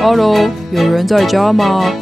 Hello，有人在家吗？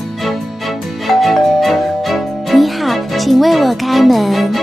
你好，请为我开门。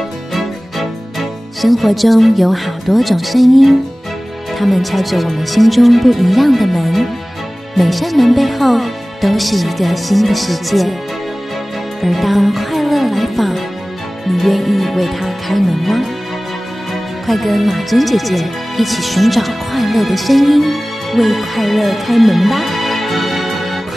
生活中有好多种声音，它们敲着我们心中不一样的门。每扇门背后都是一个新的世界。而当快乐来访，你愿意为它开门吗？快跟马珍姐姐一起寻找快乐的声音，为快乐开门吧！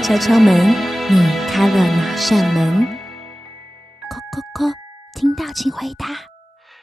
敲敲门，你开了哪扇门？叩叩叩，听到请回答。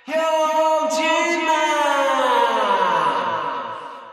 乡亲们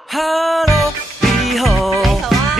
，Hello，你好，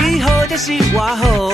你好就是我好，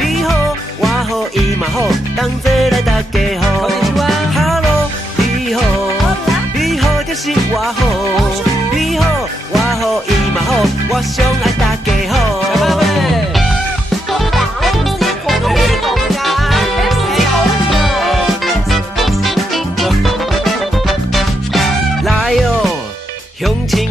你好我好伊嘛好，同齐来大家好。Hello，你好，你好就是我好，你好我好伊嘛好，我上爱大家好。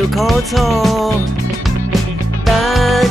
有苦楚，但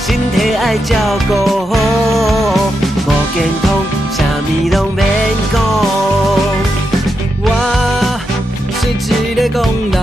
身体爱照顾好，无健康啥物拢免讲。我是一个工人，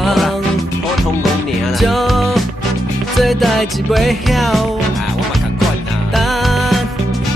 普通工尔啦，就做代志袂晓。啊，我嘛共款啦。但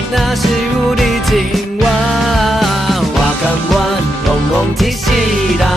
若是有你情我，我甘愿戆戆一世人。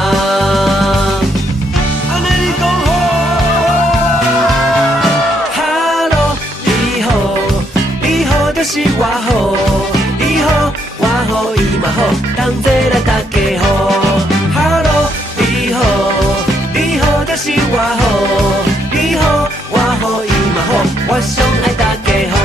上爱大家好。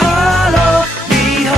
Hello，你好，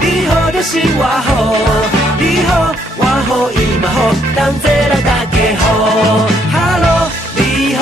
你好就是我好，你好我好伊嘛好，同齐来大家好。Hello，你好，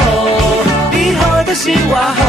你好就是我好，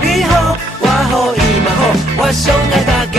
你好我好伊嘛好，我上爱大家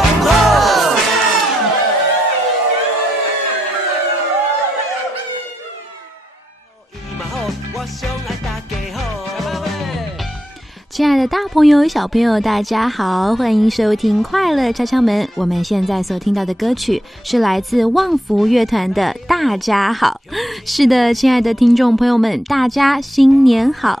的大朋友、小朋友，大家好，欢迎收听《快乐敲敲门》。我们现在所听到的歌曲是来自旺福乐团的《大家好》。是的，亲爱的听众朋友们，大家新年好！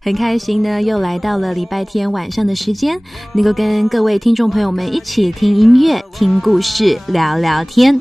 很开心呢，又来到了礼拜天晚上的时间，能够跟各位听众朋友们一起听音乐、听故事、聊聊天。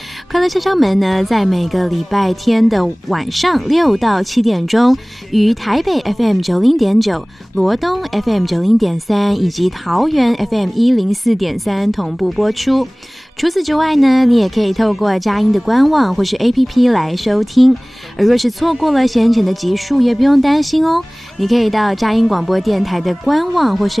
快乐敲敲门呢，在每个礼拜天的晚上六到七点钟，于台北 FM 九零点九、罗东 FM 九零点三以及桃园 FM 一零四点三同步播出。除此之外呢，你也可以透过佳音的官网或是 APP 来收听。而若是错过了先前的集数，也不用担心哦，你可以到佳音广播电台的官网或是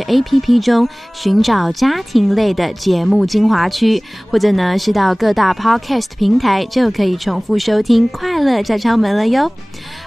APP 中寻找家庭类的节目精华区，或者呢是到各大 Podcast 平台就可以重复收听《快乐敲敲门》了哟。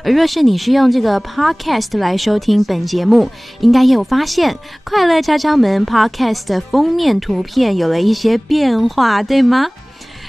而若是你是用这个 Podcast 来收听本节目，应该也有发现《快乐敲敲门》Podcast 的封面图片有了一些变化，对吗？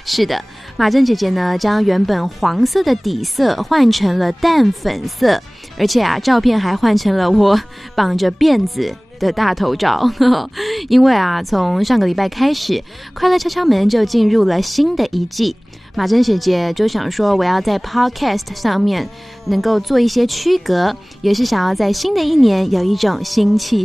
是的，马珍姐姐呢将原本黄色的底色换成了淡粉色，而且啊，照片还换成了我绑着辫子。的大头照，因为啊，从上个礼拜开始，《快乐敲敲门》就进入了新的一季。马珍姐姐就想说，我要在 Podcast 上面能够做一些区隔，也是想要在新的一年有一种新气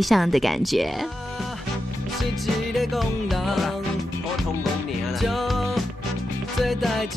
象的感觉。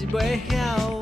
袂晓。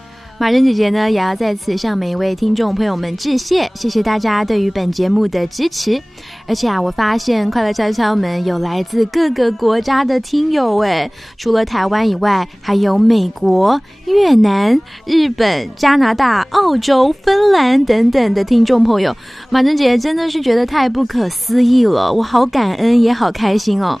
马珍姐姐呢，也要在此向每一位听众朋友们致谢，谢谢大家对于本节目的支持。而且啊，我发现快乐敲敲门有来自各个国家的听友诶，除了台湾以外，还有美国、越南、日本、加拿大、澳洲、芬兰等等的听众朋友。马珍姐姐真的是觉得太不可思议了，我好感恩，也好开心哦。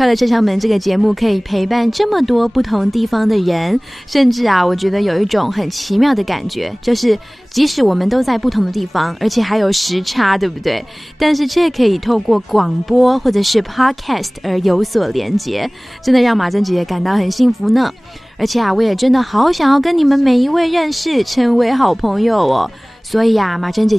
快乐车厢门这个节目可以陪伴这么多不同地方的人，甚至啊，我觉得有一种很奇妙的感觉，就是即使我们都在不同的地方，而且还有时差，对不对？但是却可以透过广播或者是 podcast 而有所连接，真的让马珍姐姐感到很幸福呢。而且啊，我也真的好想要跟你们每一位认识，成为好朋友哦。所以啊，马珍姐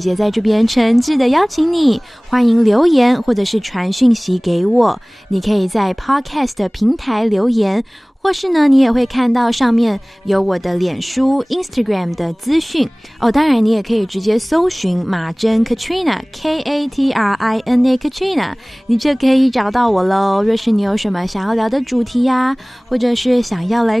姐在这边诚挚的邀请你，欢迎留言或者是传讯息给我。你可以在 Podcast 的平台留言，或是呢，你也会看到上面有我的脸书、Instagram 的资讯哦。当然，你也可以直接搜寻马珍 Katrina K A T R I N A Katrina，你就可以找到我喽。若是你有什么想要聊的主题呀，或者是想要来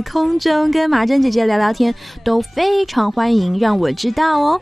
空中跟马珍姐姐聊聊天，都非常欢迎让我知道哦。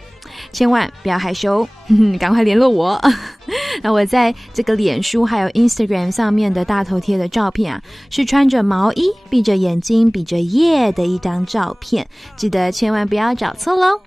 千万不要害羞，赶快联络我。那我在这个脸书还有 Instagram 上面的大头贴的照片啊，是穿着毛衣、闭着眼睛、比着耶的一张照片，记得千万不要找错喽。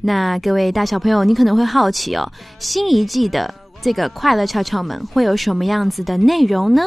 那各位大小朋友，你可能会好奇哦，新一季的。这个快乐敲敲门会有什么样子的内容呢？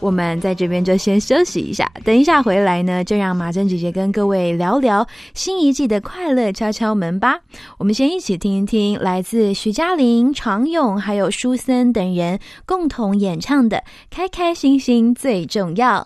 我们在这边就先休息一下，等一下回来呢，就让马珍姐姐跟各位聊聊新一季的快乐敲敲门吧。我们先一起听一听来自徐佳玲、常勇还有舒森等人共同演唱的《开开心心最重要》。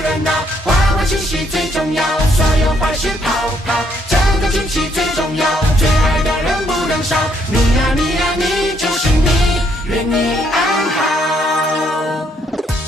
热闹，欢欢喜喜最重要，所有坏事跑跑，整个惊喜最重要，最爱的人不能少，你呀你呀你就是你，愿你安好。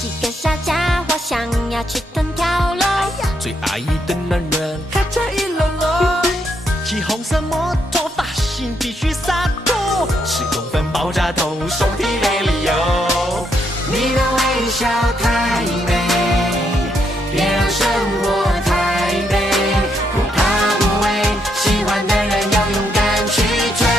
几个小家伙想要吃豚跳楼，最爱的男人开着一楼楼，骑红色摩托，发型必须洒脱，十公分爆炸头，手提没理由。你的微笑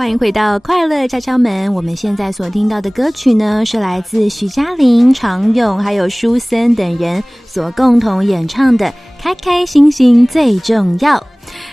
欢迎回到快乐敲敲门。我们现在所听到的歌曲呢，是来自徐佳玲、常勇还有舒森等人所共同演唱的《开开心心最重要》。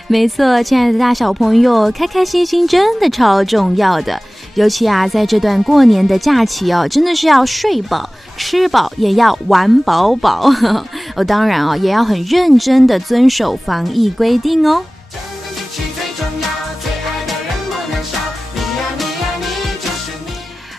没错，亲爱的大小朋友，开开心心真的超重要的。尤其啊，在这段过年的假期哦，真的是要睡饱、吃饱，也要玩饱饱。哦，当然哦，也要很认真的遵守防疫规定哦。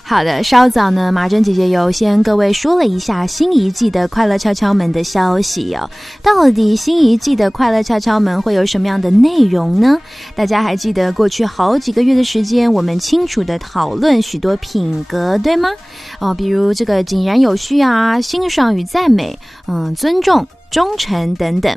好的，稍早呢，马珍姐姐有先各位说了一下新一季的《快乐敲敲门》的消息哦。到底新一季的《快乐敲敲门》会有什么样的内容呢？大家还记得过去好几个月的时间，我们清楚的讨论许多品格，对吗？哦，比如这个井然有序啊，欣赏与赞美，嗯，尊重。忠诚等等，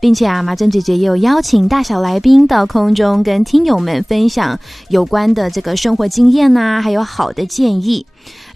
并且啊，马珍姐姐也有邀请大小来宾到空中跟听友们分享有关的这个生活经验呐、还有好的建议。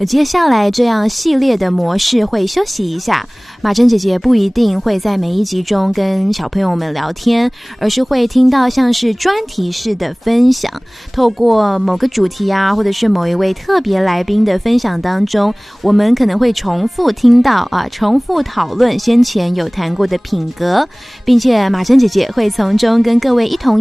接下来这样系列的模式会休息一下，马珍姐姐不一定会在每一集中跟小朋友们聊天，而是会听到像是专题式的分享，透过某个主题啊，或者是某一位特别来宾的分享当中，我们可能会重复听到啊，重复讨论先前有谈过的品格，并且马珍姐姐会从中跟各位一同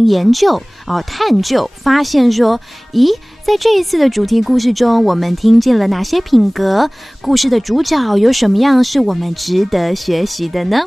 研究哦、探究，发现说，咦。在这一次的主题故事中，我们听见了哪些品格？故事的主角有什么样是我们值得学习的呢？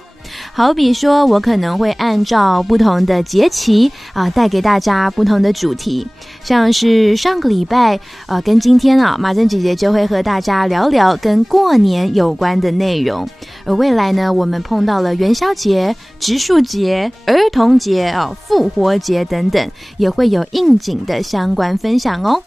好比说，我可能会按照不同的节气啊，带给大家不同的主题，像是上个礼拜呃，跟今天啊，马珍姐姐就会和大家聊聊跟过年有关的内容。而未来呢，我们碰到了元宵节、植树节、儿童节哦、复活节等等，也会有应景的相关分享哦。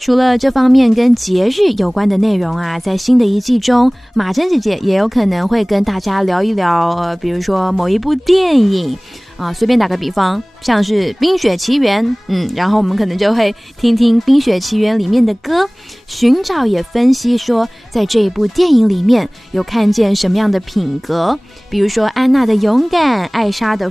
除了这方面跟节日有关的内容啊，在新的一季中，马珍姐姐也有可能会跟大家聊一聊，呃，比如说某一部电影啊，随便打个比方，像是《冰雪奇缘》，嗯，然后我们可能就会听听《冰雪奇缘》里面的歌，寻找也分析说，在这一部电影里面有看见什么样的品格，比如说安娜的勇敢，艾莎的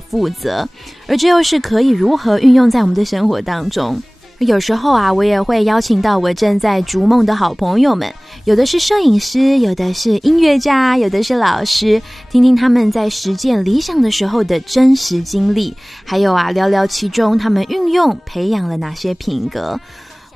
负责，而这又是可以如何运用在我们的生活当中。有时候啊，我也会邀请到我正在逐梦的好朋友们，有的是摄影师，有的是音乐家，有的是老师，听听他们在实践理想的时候的真实经历，还有啊，聊聊其中他们运用培养了哪些品格。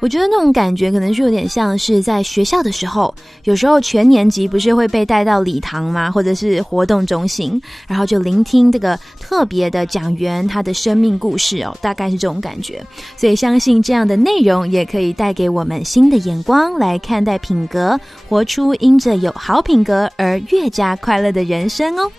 我觉得那种感觉可能是有点像是在学校的时候，有时候全年级不是会被带到礼堂吗？或者是活动中心，然后就聆听这个特别的讲员他的生命故事哦，大概是这种感觉。所以相信这样的内容也可以带给我们新的眼光来看待品格，活出因着有好品格而越加快乐的人生哦。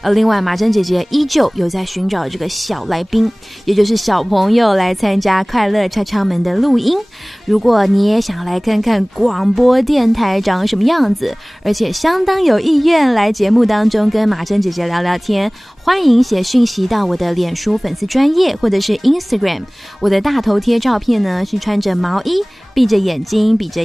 而另外，马珍姐姐依旧有在寻找这个小来宾，也就是小朋友来参加快乐敲敲门的录音。如果你也想来看看广播电台长什么样子，而且相当有意愿来节目当中跟马珍姐姐聊聊天，欢迎写讯息到我的脸书粉丝专业或者是 Instagram。我的大头贴照片呢是穿着毛衣、闭着眼睛、比着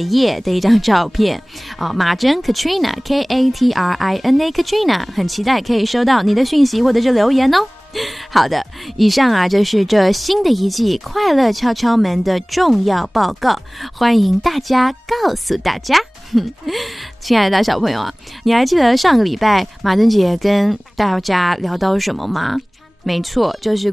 耶的一张照片。哦，马珍 Katrina K A T R I N A Katrina，很期待可以收到你的讯息或者是留言哦。好的，以上啊就是这新的一季《快乐敲敲门》的重要报告，欢迎大家告诉大家。亲爱的大小朋友啊，你还记得上个礼拜马珍姐跟大家聊到什么吗？没错，就是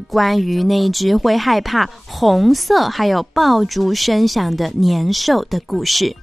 关于那一只会害怕红色还有爆竹声响的年兽的故事。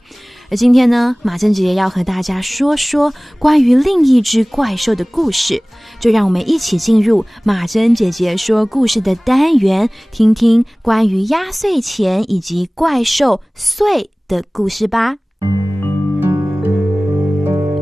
而今天呢，马珍姐姐要和大家说说关于另一只怪兽的故事，就让我们一起进入马珍姐姐说故事的单元，听听关于压岁钱以及怪兽岁的故事吧。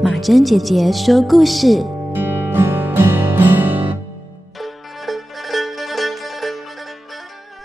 马珍姐姐说故事。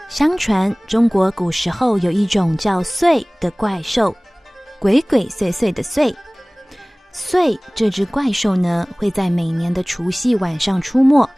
相传中国古时候有一种叫祟的怪兽，鬼鬼祟祟的祟。祟这只怪兽呢，会在每年的除夕晚上出没。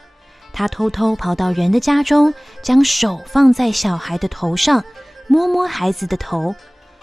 它偷偷跑到人的家中，将手放在小孩的头上，摸摸孩子的头。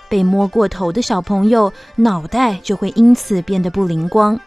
被摸过头的小朋友，脑袋就会因此变得不灵光。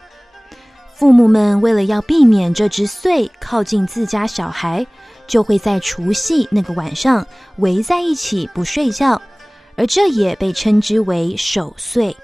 父母们为了要避免这只祟靠近自家小孩，就会在除夕那个晚上围在一起不睡觉，而这也被称之为守岁。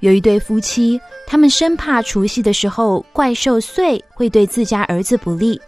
有一对夫妻，他们生怕除夕的时候怪兽岁会对自家儿子不利，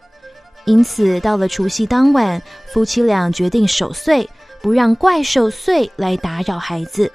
因此到了除夕当晚，夫妻俩决定守岁，不让怪兽岁来打扰孩子。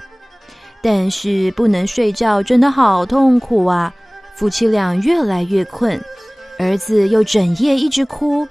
但是不能睡觉，真的好痛苦啊！夫妻俩越来越困，儿子又整夜一直哭，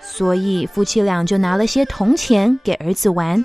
所以夫妻俩就拿了些铜钱给儿子玩。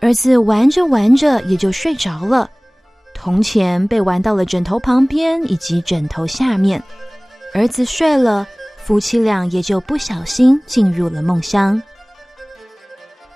儿子玩着玩着也就睡着了。铜钱被玩到了枕头旁边以及枕头下面，儿子睡了，夫妻俩也就不小心进入了梦乡。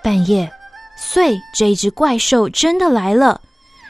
半夜，祟这一只怪兽真的来了，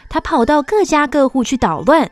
他跑到各家各户去捣乱，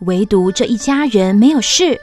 唯独这一家人没有事。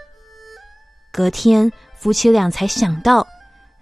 隔天，夫妻俩才想到，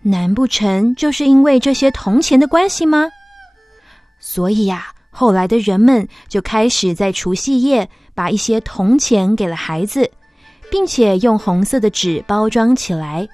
难不成就是因为这些铜钱的关系吗？所以呀。后来的人们就开始在除夕夜把一些铜钱给了孩子，并且用红色的纸包装起来。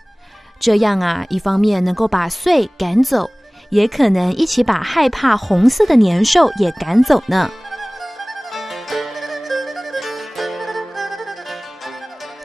这样啊，一方面能够把祟赶走，也可能一起把害怕红色的年兽也赶走呢。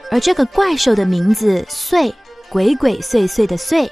而这个怪兽的名字“祟”，鬼鬼祟祟的“祟”，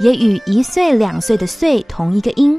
也与一岁两岁的“岁”同一个音。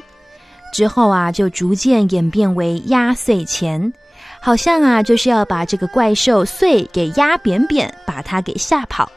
之后啊，就逐渐演变为压岁钱，好像啊，就是要把这个怪兽岁给压扁扁，把它给吓跑。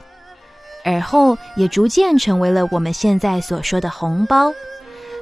而后也逐渐成为了我们现在所说的红包，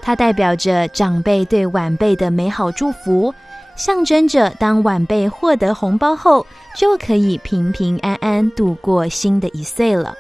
它代表着长辈对晚辈的美好祝福，象征着当晚辈获得红包后，就可以平平安安度过新的一岁了。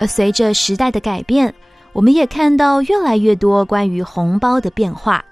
而随着时代的改变。我们也看到越来越多关于红包的变化，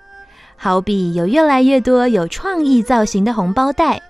好比有越来越多有创意造型的红包袋，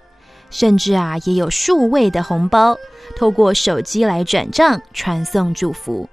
甚至啊也有数位的红包，透过手机来转账传送祝福。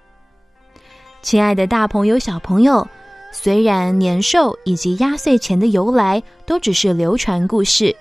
亲爱的大朋友小朋友，虽然年兽以及压岁钱的由来都只是流传故事，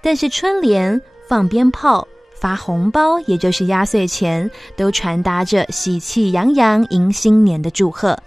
但是春联放鞭炮。发红包，也就是压岁钱，都传达着喜气洋洋迎新年的祝贺，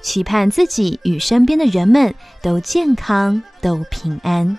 期盼自己与身边的人们都健康、都平安。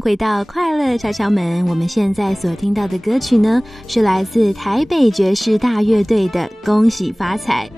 回到快乐敲敲门。我们现在所听到的歌曲呢，是来自台北爵士大乐队的《恭喜发财》。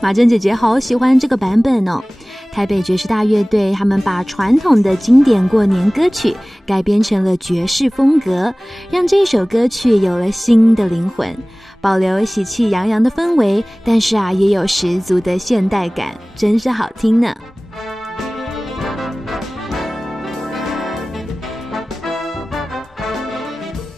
马珍姐姐好喜欢这个版本哦。台北爵士大乐队他们把传统的经典过年歌曲改编成了爵士风格，让这首歌曲有了新的灵魂，保留喜气洋洋的氛围，但是啊，也有十足的现代感，真是好听呢。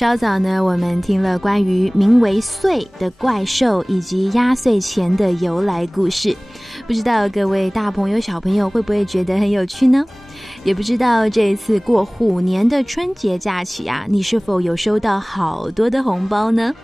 稍早呢，我们听了关于名为“岁”的怪兽以及压岁钱的由来故事，不知道各位大朋友、小朋友会不会觉得很有趣呢？也不知道这一次过虎年的春节假期啊，你是否有收到好多的红包呢？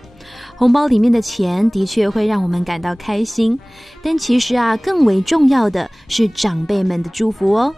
红包里面的钱的确会让我们感到开心，但其实啊，更为重要的是长辈们的祝福哦。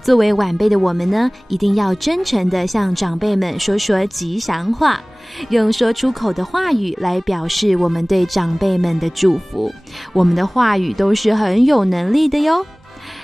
作为晚辈的我们呢，一定要真诚的向长辈们说说吉祥话，用说出口的话语来表示我们对长辈们的祝福。我们的话语都是很有能力的哟。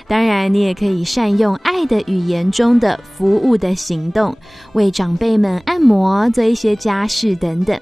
当然，你也可以善用爱的语言中的服务的行动，为长辈们按摩、做一些家事等等。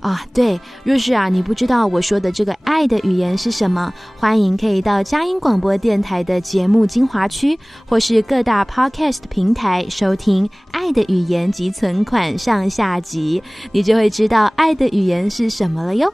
啊，对，若是啊，你不知道我说的这个爱的语言是什么，欢迎可以到佳音广播电台的节目精华区，或是各大 podcast 平台收听《爱的语言及存款》上下集，你就会知道爱的语言是什么了哟。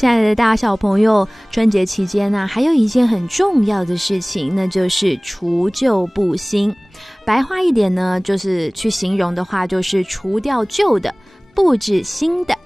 亲爱的大小朋友，春节期间呢，还有一件很重要的事情，那就是除旧布新。白话一点呢，就是去形容的话，就是除掉旧的，布置新的。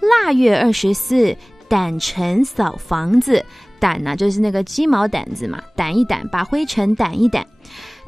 腊月二十四，掸尘扫房子，掸呢就是那个鸡毛掸子嘛，掸一掸，把灰尘掸一掸。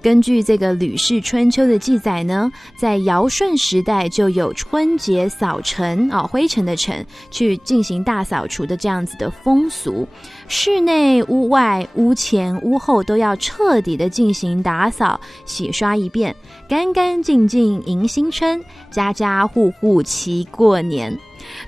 根据这个《吕氏春秋》的记载呢，在尧舜时代就有春节扫尘啊，灰尘的尘去进行大扫除的这样子的风俗。室内、屋外、屋前、屋后都要彻底的进行打扫、洗刷一遍，干干净净迎新春，家家户户齐过年。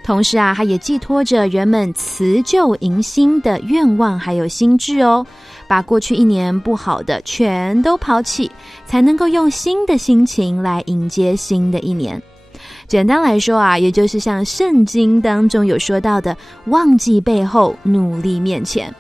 同时啊，它也寄托着人们辞旧迎新的愿望还有心智哦。把过去一年不好的全都抛弃，才能够用新的心情来迎接新的一年。简单来说啊，也就是像圣经当中有说到的，忘记背后，努力面前。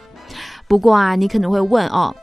不过啊，你可能会问哦，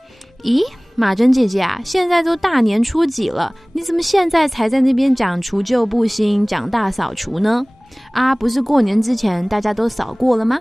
咦，马珍姐姐啊，现在都大年初几了，你怎么现在才在那边讲除旧布新，讲大扫除呢？啊，不是过年之前大家都扫过了吗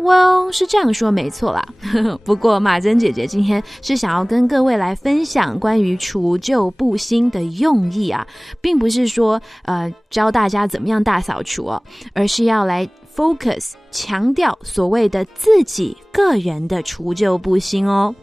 ？Well，是这样说没错啦。不过马珍姐姐今天是想要跟各位来分享关于除旧布新的用意啊，并不是说呃教大家怎么样大扫除哦，而是要来 focus 强调所谓的自己个人的除旧布新哦。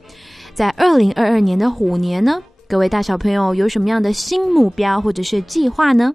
在二零二二年的虎年呢，各位大小朋友有什么样的新目标或者是计划呢？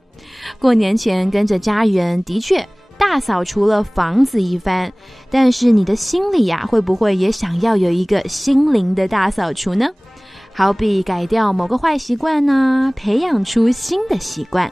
过年前跟着家人的确。大扫除了房子一番，但是你的心里呀，会不会也想要有一个心灵的大扫除呢？好比改掉某个坏习惯呢，培养出新的习惯。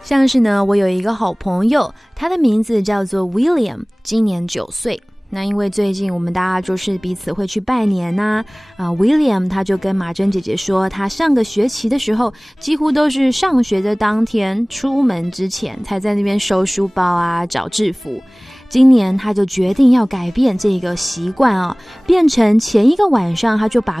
像是呢，我有一个好朋友，他的名字叫做 William，今年九岁。那因为最近我们大家就是彼此会去拜年呐，啊，William 他就跟马珍姐姐说，他上个学期的时候，几乎都是上学的当天出门之前才在那边收书包啊，找制服。今年他就决定要改变这个习惯啊，变成前一个晚上他就把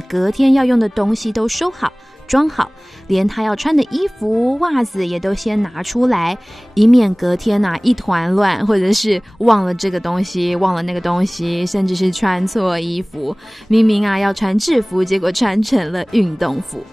隔天要用的东西都收好。装好，连他要穿的衣服、袜子也都先拿出来，以免隔天呐一团乱，或者是忘了这个东西、忘了那个东西，甚至是穿错衣服。明明啊要穿制服，结果穿成了运动服。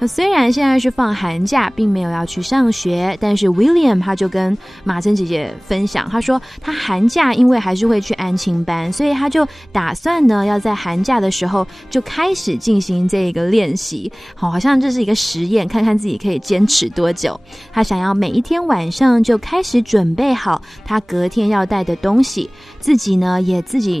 虽然现在是放寒假，并没有要去上学，但是 William 他就跟马珍姐姐分享，他说他寒假因为还是会去安亲班，所以他就打算呢要在寒假的时候就开始进行这个练习，好，好像这是一个实验，看看自己可以坚持多久。他想要每一天晚上就开始准备好他隔天要带的东西，自己呢也自己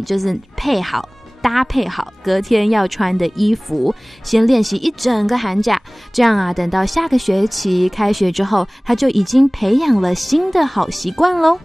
就是配好。搭配好隔天要穿的衣服，先练习一整个寒假，这样啊，等到下个学期开学之后，他就已经培养了新的好习惯喽。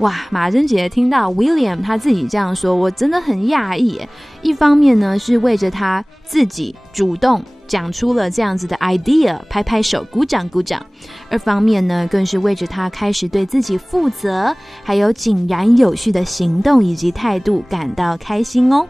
哇，马珍姐听到 William 他自己这样说，我真的很讶异。一方面呢，是为着他自己主动讲出了这样子的 idea，拍拍手，鼓掌鼓掌；二方面呢，更是为着他开始对自己负责，还有井然有序的行动以及态度感到开心哦。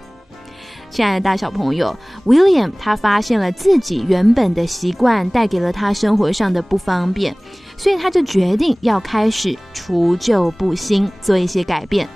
亲爱的大小朋友，William 他发现了自己原本的习惯带给了他生活上的不方便，所以他就决定要开始除旧布新，做一些改变。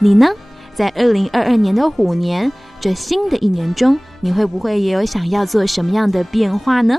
你呢？在二零二二年的虎年，这新的一年中，你会不会也有想要做什么样的变化呢？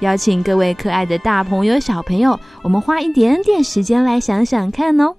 邀请各位可爱的大朋友、小朋友，我们花一点点时间来想想看哦。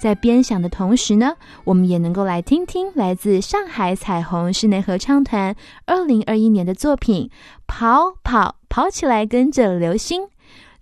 在边想的同时呢，我们也能够来听听来自上海彩虹室内合唱团二零二一年的作品《跑跑跑起来，跟着流星》。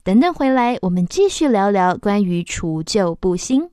等等回来，我们继续聊聊关于除旧布新。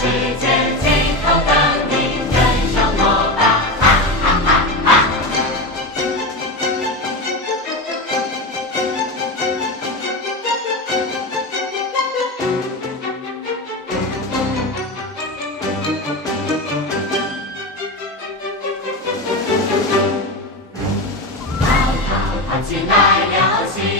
世界。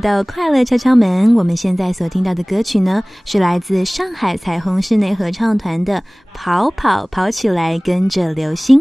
回到快乐敲敲门。我们现在所听到的歌曲呢，是来自上海彩虹室内合唱团的《跑跑跑起来，跟着流星》。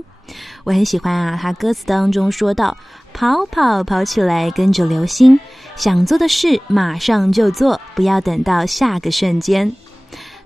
我很喜欢啊，他歌词当中说到：“跑跑跑起来，跟着流星，想做的事马上就做，不要等到下个瞬间。”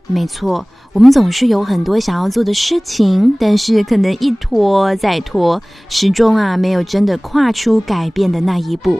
没错，我们总是有很多想要做的事情，但是可能一拖再拖，始终啊没有真的跨出改变的那一步。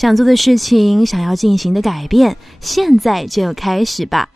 想做的事情，想要进行的改变，现在就开始吧。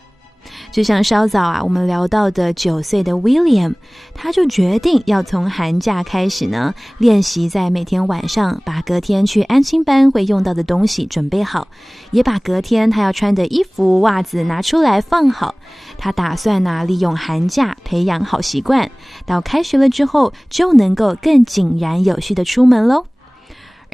就像稍早啊，我们聊到的九岁的 William，他就决定要从寒假开始呢，练习在每天晚上把隔天去安心班会用到的东西准备好，也把隔天他要穿的衣服、袜子拿出来放好。他打算呢、利用寒假培养好习惯，到开学了之后就能够更井然有序的出门喽。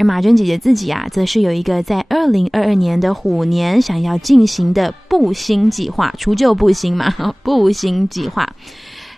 而马娟姐姐自己啊，则是有一个在二零二二年的虎年想要进行的布新计划，除旧布新嘛，布新计划。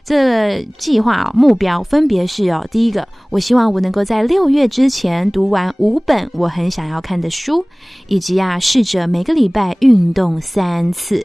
这计划啊，目标分别是哦，第一个，我希望我能够在六月之前读完五本我很想要看的书，以及啊，试着每个礼拜运动三次。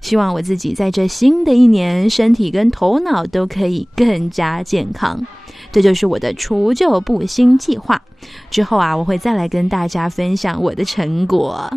希望我自己在这新的一年，身体跟头脑都可以更加健康。这就是我的除旧布新计划。之后啊，我会再来跟大家分享我的成果。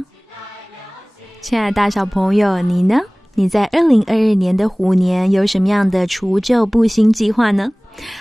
亲爱的大小朋友，你呢？你在二零二二年的虎年有什么样的除旧布新计划呢？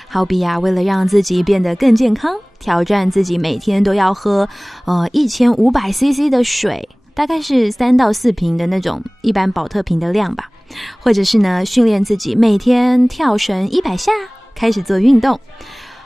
好比啊，为了让自己变得更健康，挑战自己每天都要喝呃一千五百 CC 的水，大概是三到四瓶的那种一般保特瓶的量吧。或者是呢训练自己每天跳绳一百下，开始做运动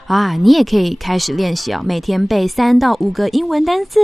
啊。你也可以开始练习哦，每天背三到五个英文单词，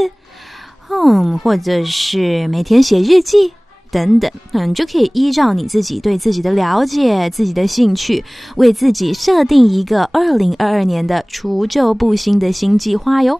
嗯，或者是每天写日记。等等，嗯，就可以依照你自己对自己的了解、自己的兴趣，为自己设定一个二零二二年的除旧布新的新计划哟。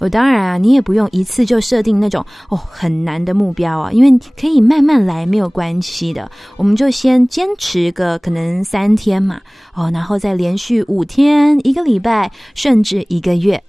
哦，当然啊，你也不用一次就设定那种哦很难的目标啊，因为可以慢慢来，没有关系的。我们就先坚持个可能三天嘛，哦，然后再连续五天、一个礼拜，甚至一个月。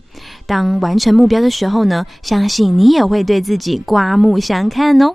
当完成目标的时候呢，相信你也会对自己刮目相看哦。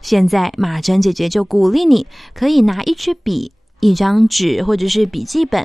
现在马珍姐姐就鼓励你，可以拿一支笔、一张纸或者是笔记本，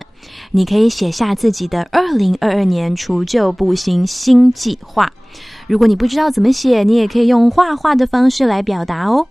你可以写下自己的二零二二年除旧布新新计划。如果你不知道怎么写，你也可以用画画的方式来表达哦。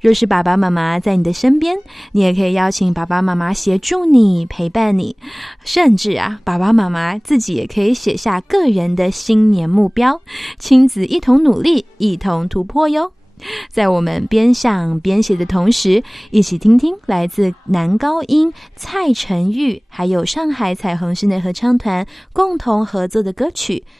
若是爸爸妈妈在你的身边，你也可以邀请爸爸妈妈协助你、陪伴你，甚至啊，爸爸妈妈自己也可以写下个人的新年目标，亲子一同努力，一同突破哟。在我们边想边写的同时，一起听听来自男高音蔡晨玉，还有上海彩虹室内合唱团共同合作的歌曲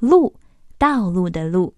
《路道路的路》。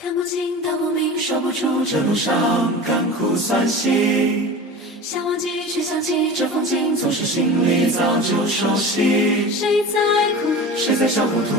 看不清，道不明，说不出这路上甘苦酸辛。想忘记，却想起这风景，总是心里早就熟悉。谁在哭？谁在笑糊涂？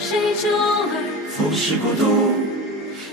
谁周而浮世孤独？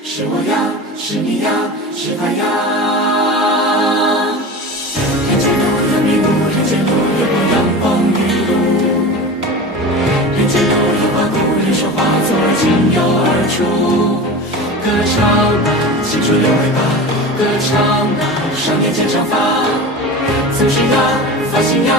是我呀，是你呀，是他呀。人间路有迷雾，人间路有阳光雨露。人间路有花骨，人说话左耳进右耳出。歌唱吧，青春留尾巴，歌唱吧，少年剪长发。从心呀，发心呀，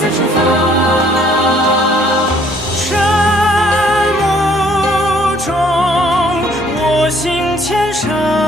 再出发。我行千山。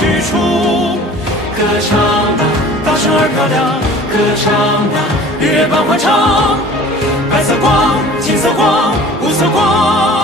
去处。歌唱吧，大声而漂亮，歌唱吧，日月般欢唱，白色光、金色光、五色光，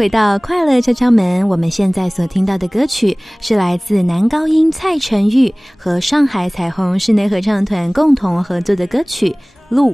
回到快乐敲敲门。我们现在所听到的歌曲是来自男高音蔡成玉和上海彩虹室内合唱团共同合作的歌曲《路》。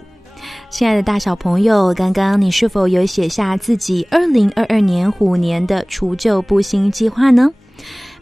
亲爱的大小朋友，刚刚你是否有写下自己二零二二年虎年的除旧布新计划呢？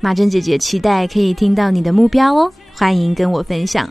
马珍姐姐期待可以听到你的目标哦，欢迎跟我分享。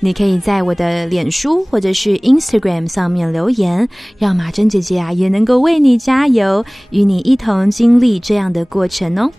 你可以在我的脸书或者是 Instagram 上面留言，让马珍姐姐啊也能够为你加油，与你一同经历这样的过程哦。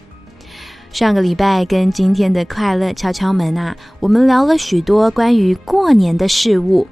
上个礼拜跟今天的快乐敲敲门啊，我们聊了许多关于过年的事物。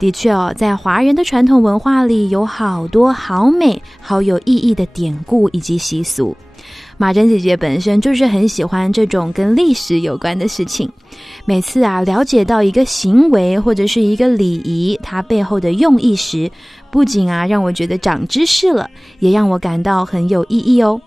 的确哦，在华人的传统文化里，有好多好美、好有意义的典故以及习俗。马珍姐姐本身就是很喜欢这种跟历史有关的事情。每次啊，了解到一个行为或者是一个礼仪，它背后的用意时，不仅啊让我觉得长知识了，也让我感到很有意义哦。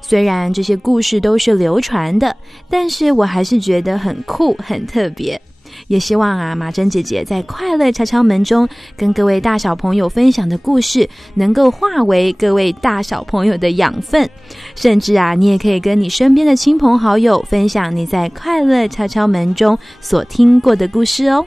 虽然这些故事都是流传的，但是我还是觉得很酷、很特别。也希望啊，马珍姐姐在快乐敲敲门中跟各位大小朋友分享的故事，能够化为各位大小朋友的养分。甚至啊，你也可以跟你身边的亲朋好友分享你在快乐敲敲门中所听过的故事哦。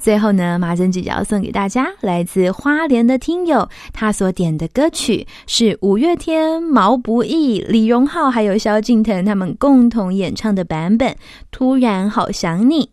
最后呢，马珍姐姐要送给大家来自花莲的听友，他所点的歌曲是五月天、毛不易、李荣浩还有萧敬腾他们共同演唱的版本《突然好想你》，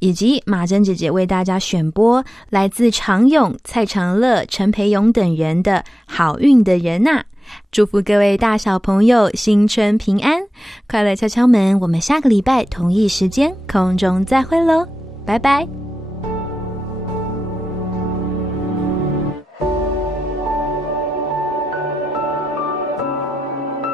以及马珍姐姐为大家选播来自常勇、蔡长乐、陈培勇等人的《好运的人呐、祝福各位大小朋友新春平安，快乐敲敲门。我们下个礼拜同一时间空中再会喽，拜拜。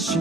心，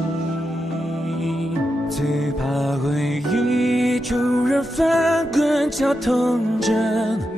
最怕回忆突然翻滚绞痛着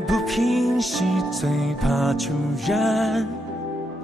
不平息，最怕突然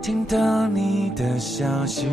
听到你的消息。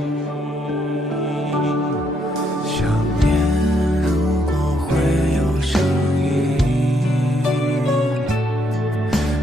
想念如果会有声音，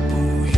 不愿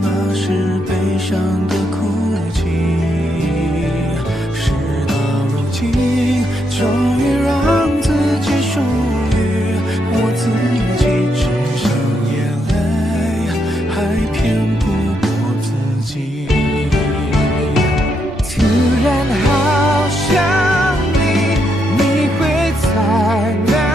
那是悲伤